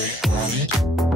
envie, envie.